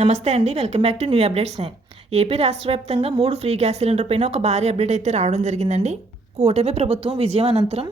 నమస్తే అండి welcome back to new updates nine. AP రాష్ట్ర వ్యాప్తంగా మూడు ఫ్రీ గ్యాస్ సిలిండర్ పైన ఒక భారీ అప్డేట్ అయితే రావడం జరిగిందండి. కూటమి ప్రభుత్వం విజయం అనంతరం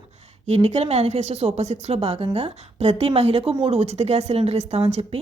ఎన్నికల మేనిఫెస్టో సూపర్ సిక్స్లో భాగంగా ప్రతి మహిళకు మూడు ఉచిత గ్యాస్ సిలిండర్ ఇస్తామని చెప్పి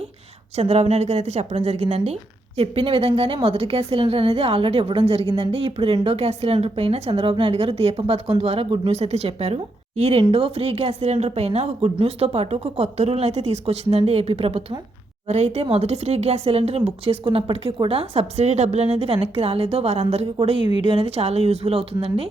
చంద్రబాబు నాయుడు గారు అయితే చెప్పడం జరిగిందండి. చెప్పిన విధంగానే మొదటి గ్యాస్ సిలిండర్ అనేది ఆల్రెడీ ఇవ్వడం జరిగిందండి. ఇప్పుడు రెండో గ్యాస్ సిలిండర్ పైన చంద్రబాబు నాయుడు గారు దీపం పథకం ద్వారా గుడ్ న్యూస్ అయితే చెప్పారు. ఈ రెండవ ఫ్రీ గ్యాస్ సిలిండర్ పైన ఒక గుడ్ న్యూస్తో పాటు ఒక కొత్త రూల్ అయితే తీసుకొచ్చిందండి ఏపీ ప్రభుత్వం. ఎవరైతే మొదటి ఫ్రీ గ్యాస్ సిలిండర్ని బుక్ చేసుకున్నప్పటికీ కూడా సబ్సిడీ డబ్బులు అనేది వెనక్కి రాలేదో వారందరికీ కూడా ఈ వీడియో అనేది చాలా యూజ్ఫుల్ అవుతుందండి.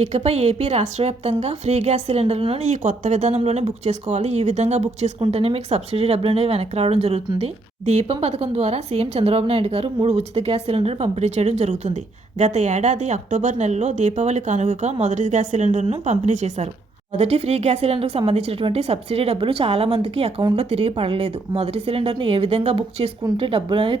ఇకపై ఏపీ రాష్ట్ర వ్యాప్తంగా ఫ్రీ గ్యాస్ సిలిండర్లను ఈ కొత్త విధానంలోనే బుక్ చేసుకోవాలి. ఈ విధంగా బుక్ చేసుకుంటేనే మీకు సబ్సిడీ డబ్బులు అనేవి వెనక్కి రావడం జరుగుతుంది. దీపం పథకం ద్వారా సీఎం చంద్రబాబు నాయుడు గారు మూడు ఉచిత గ్యాస్ సిలిండర్ను పంపిణీ చేయడం జరుగుతుంది. గత ఏడాది అక్టోబర్ నెలలో దీపావళి కానుకగా మొదటి గ్యాస్ సిలిండర్ను పంపిణీ చేశారు. మొదటి ఫ్రీ గ్యాస్ సిలిండర్కి సంబంధించినటువంటి సబ్సిడీ డబ్బులు చాలా మందికి అకౌంట్లో తిరిగి పడలేదు. మొదటి సిలిండర్ని ఏ విధంగా బుక్ చేసుకుంటే డబ్బులు అనేది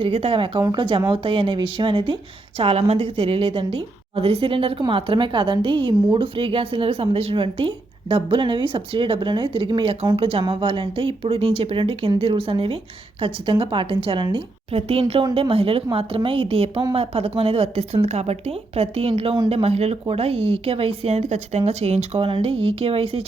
తిరిగి తమ అకౌంట్లో జమ అవుతాయి అనే విషయం అనేది చాలా మందికి తెలియలేదండి. మొదటి సిలిండర్కి మాత్రమే కాదండి ఈ మూడు ఫ్రీ గ్యాస్ సిలిండర్కి సంబంధించినటువంటి డబ్బులు అనేవి సబ్సిడీ డబ్బులు అనేవి తిరిగి మీ అకౌంట్లో జమ అవ్వాలంటే ఇప్పుడు నేను చెప్పినటువంటి కింది రూల్స్ అనేవి ఖచ్చితంగా పాటించాలండి. ప్రతి ఇంట్లో ఉండే మహిళలకు మాత్రమే ఈ దీపం పథకం అనేది వర్తిస్తుంది కాబట్టి ప్రతి ఇంట్లో ఉండే మహిళలు కూడా ఈ ఈకేవైసీ అనేది ఖచ్చితంగా చేయించుకోవాలండి. ఈకేవైసీ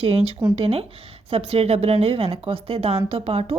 చేయించుకుంటేనే సబ్సిడీ డబ్బులు అనేవి వెనక్కి వస్తాయి. దాంతోపాటు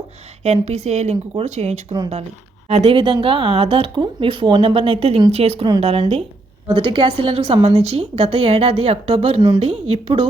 ఎన్పిసిఐ లింక్ కూడా చేయించుకుని ఉండాలి. అదేవిధంగా ఆధార్కు మీ ఫోన్ నెంబర్ని అయితే లింక్ చేసుకుని ఉండాలండి. మొదటి గ్యాస్ సిలిండర్కు సంబంధించి గత ఏడాది అక్టోబర్ నుండి ఇప్పుడు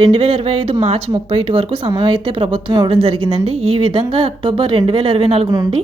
రెండు వేల ఇరవై ఐదు మార్చ్ ముప్పై ఒకటి వరకు సమయం అయితే ప్రభుత్వం ఇవ్వడం జరిగిందండి. ఈ విధంగా అక్టోబర్ రెండు వేల ఇరవై నాలుగు నుండి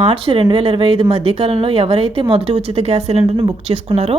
మార్చి రెండు వేల ఇరవై ఐదు మధ్యకాలంలో ఎవరైతే మొదటి ఉచిత గ్యాస్ సిలిండర్ను బుక్ చేసుకున్నారో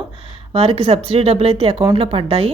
వారికి సబ్సిడీ డబ్బులు అయితే అకౌంట్లో పడ్డాయి.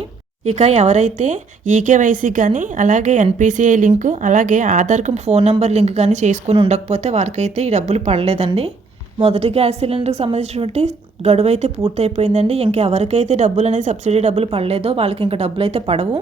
ఇక ఎవరైతే ఈకేవైసీ కానీ అలాగే ఎన్పిసిఐ లింక్ అలాగే ఆధార్కు ఫోన్ నెంబర్ లింక్ కానీ చేసుకుని ఉండకపోతే వారికైతే ఈ డబ్బులు పడలేదండి. మొదటి గ్యాస్ సిలిండర్కి సంబంధించినటువంటి గడువు అయితే పూర్తయిపోయిందండి. ఇంకెవరికైతే డబ్బులు అనేది సబ్సిడీ డబ్బులు పడలేదో వాళ్ళకి ఇంకా డబ్బులు అయితే పడవు.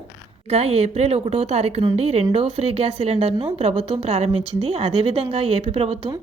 ఇక ఏప్రిల్ ఒకటో తారీఖు నుండి రెండో ఫ్రీ గ్యాస్ సిలిండర్ను ప్రభుత్వం ప్రారంభించింది. అదేవిధంగా ఏపీ ప్రభుత్వం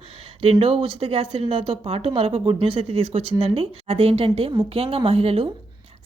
రెండో ఉచిత గ్యాస్ సిలిండర్తో పాటు మరొక గుడ్ న్యూస్ అయితే తీసుకొచ్చిందండి. అదేంటంటే ముఖ్యంగా మహిళలు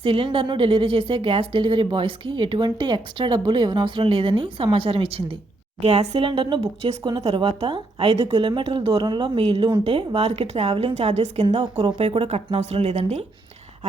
సిలిండర్ను డెలివరీ చేసే గ్యాస్ డెలివరీ బాయ్స్కి ఎటువంటి ఎక్స్ట్రా డబ్బులు ఇవ్వనవసరం లేదని సమాచారం ఇచ్చింది. గ్యాస్ సిలిండర్ను బుక్ చేసుకున్న తర్వాత ఐదు కిలోమీటర్ల దూరంలో మీ ఇల్లు ఉంటే వారికి ట్రావెలింగ్ ఛార్జెస్ కింద ఒక్క రూపాయి కూడా కట్టనవసరం లేదండి.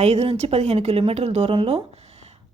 ఐదు నుంచి పదిహేను కిలోమీటర్ల దూరంలో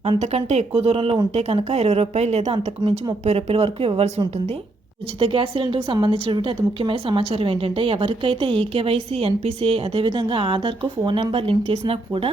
అంతకంటే ఎక్కువ దూరంలో ఉంటే కనుక ఇరవై రూపాయలు లేదా అంతకు మించి ముప్పై రూపాయల వరకు ఇవ్వవలసి ఉంటుంది. ఉచిత గ్యాస్ సిలిండర్కి సంబంధించినటువంటి అతి ముఖ్యమైన సమాచారం ఏంటంటే ఎవరికైతే ఈకేవైసీ ఎన్పిసిఐ అదేవిధంగా ఆధార్కు ఫోన్ నెంబర్ లింక్ చేసినా కూడా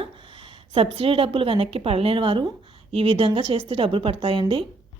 సబ్సిడీ డబ్బులు వెనక్కి పడలేని వారు ఈ విధంగా చేస్తే డబ్బులు పడతాయండి.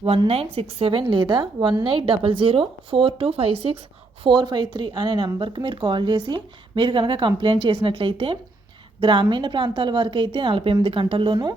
వన్ నైన్ సిక్స్ సెవెన్ లేదా one eight double zero four two five six four five three అనే నెంబర్కి మీరు కాల్ చేసి మీరు కనుక కంప్లైంట్ చేసినట్లయితే గ్రామీణ ప్రాంతాల వారికి అయితే నలభై ఎనిమిది గంటల్లోనూ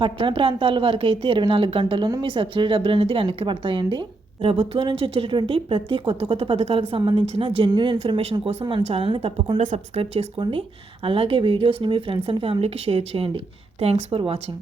పట్టణ ప్రాంతాల వారికి అయితే ఇరవై నాలుగు గంటల్లోనూ మీ సబ్సిడీ డబ్బులు అనేది వెనక్కి పడతాయండి. ప్రభుత్వం నుంచి వచ్చేటటువంటి ప్రతి కొత్త కొత్త పథకాలకు సంబంధించిన జెన్యున్ ఇన్ఫర్మేషన్ కోసం మన ఛానల్ని తప్పకుండా సబ్స్క్రైబ్ చేసుకోండి. అలాగే వీడియోస్ని మీ ఫ్రెండ్స్ అండ్ ఫ్యామిలీకి షేర్ చేయండి. Thanks for watching